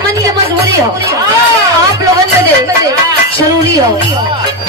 लेगी कि मजबूरी हो। आप दे ज़रूरी हो।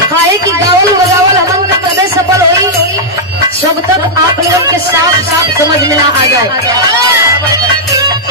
काहे कि गावल बजावल हमन के तबे सफल हो जब तक आप लोगन के साफ़ साफ़ समझ में ना आ जाए।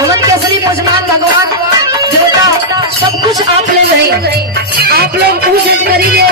अमन के असली पहचान भगवान, देवता, सब कुछ आप ले रहे आप लोग पूजन करिए।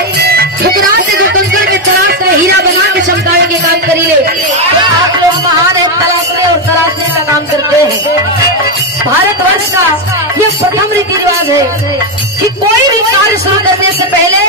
ठुकरा से जो कंकड़ के तराश से हीरा बना के चमकाने के काम करिए। का काम करते हैं। भारतवर्ष का ये प्रथम रीति रिवाज है कि कोई भी कार्य शुरू करने से पहले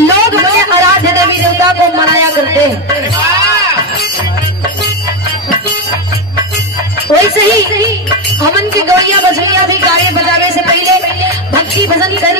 लोग अपने आराध्य देवी देवता को मनाया करते हैं। वैसे ही हमन की गौरिया बजरिया भी गाने बजाने से पहले भक्ति भजन कर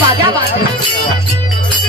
बात क्या बात है?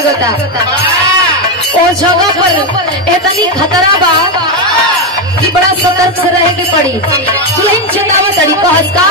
लगता जगह पर इतनी खतरा बा की बड़ा सतर्क से रहे के पड़ी। तुलहिन चेतावा तड़ी कहस का।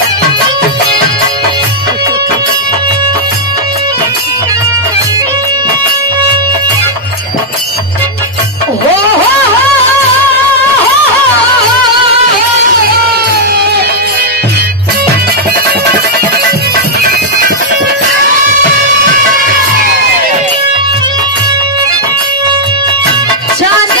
Chanda.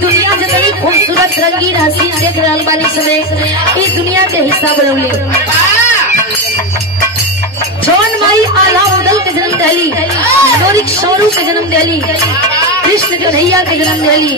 दुनिया जितनी खूबसूरत रंगीन हसीन देख रहल बानी सने ई दुनिया के हिस्सा बनौले जौन माई आला उदल के जन्म दिली लोरिक सौरू के जन्म दिली कृष्ण कन्हैया के जन्म दिली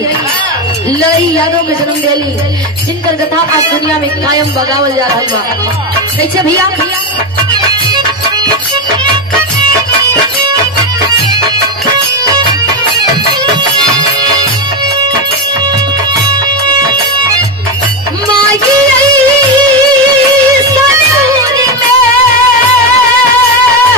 लड़ी यादव के जन्म दिली जिनकर कथा आज दुनिया में कायम बगावल जा रहा कैसे भैया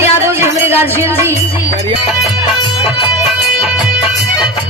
लाल यादव जी हमारे गार्जियन जी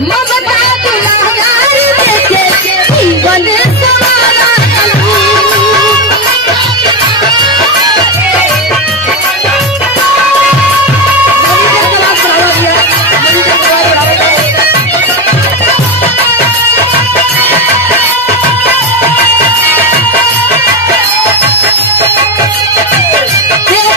ममता तुला